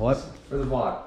What? For the vlog.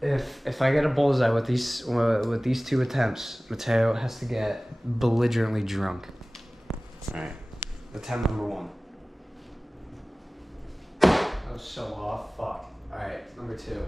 If if I get a bullseye with these uh, with these two attempts, Matteo has to get belligerently drunk. All right. Attempt number one. That was so off. Fuck. All right. Number two.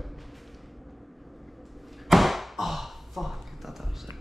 Oh fuck! I thought that was it.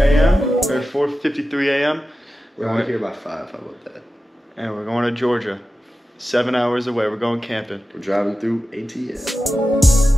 a.m. or 4:53 a.m. We're out of here by five. How about that? And we're going to Georgia. Seven hours away. We're going camping. We're driving through ATL.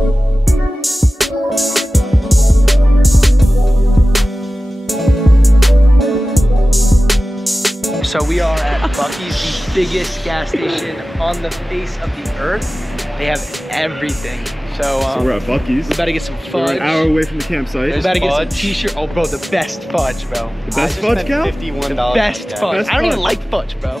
So we are at Buc-ee's, the biggest gas station on the face of the earth. They have everything. So, um, So we're at Buc-ee's. we better get some fudge. We're an hour away from the campsite. we better get some fudge. t-shirt. Oh, bro, the best fudge, bro. The best fudge, Cal? Fifty-one dollars. Best fudge. Best I don't even like fudge, bro.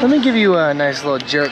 Let me give you a nice little jerk.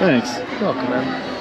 Thanks. You're welcome, man.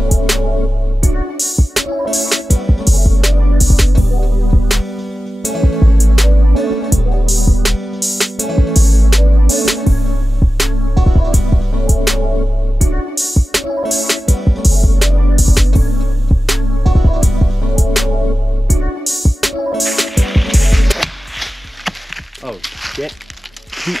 Shit!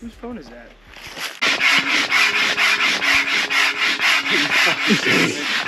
Whose phone is that?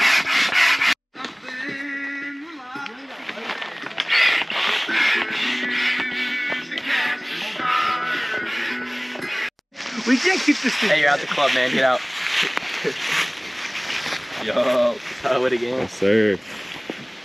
We can't keep this thing. Hey, you're out the club, man. Get out. Yo, how it again? Yes, sir.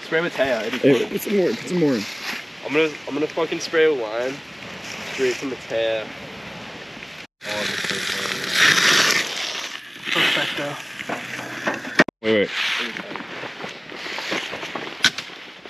Spray Matteo. it'd be Hey, funny. put some more. Put some more in. I'm gonna, I'm gonna fucking spray a line straight from the Matteo. Perfecto. Wait, wait.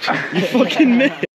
you fucking missed.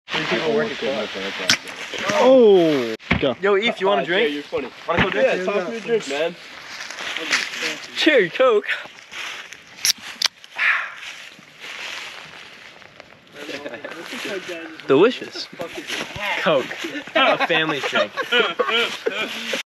Oh. Go. Yo, Eve, you want a drink? Yeah, you're funny. Want to go drink? Yeah, talk to your drink, man. Cherry Coke. Delicious. Coke. A family drink.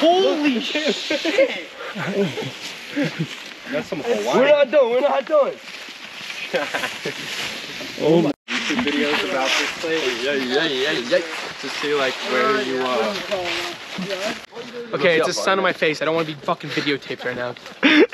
Holy shit! That's some We're not done. We're not done. Oh my. YouTube videos about this place. Yeah, yeah, yeah, yeah. To see like where you uh. Okay, it's a sun on my face. I don't want to be fucking videotaped right now.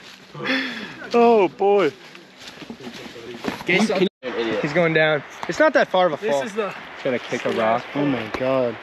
Oh boy. He's going down. It's not that far of a fall. This is the. Gonna kick a rock. Oh my god.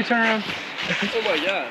We turn around. Oh my god.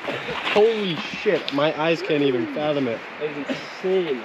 Holy shit. My eyes can't even fathom it. That is insane.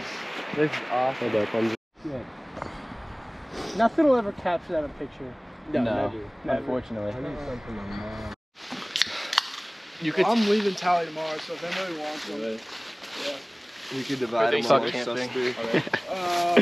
This is awesome. Hold up. I'm just... Nothing will ever capture that in a picture. No, never. Never. unfortunately. You could. I'm leaving Tally tomorrow, so if anybody wants them, We could divide them Fuck amongst camping. three. uh,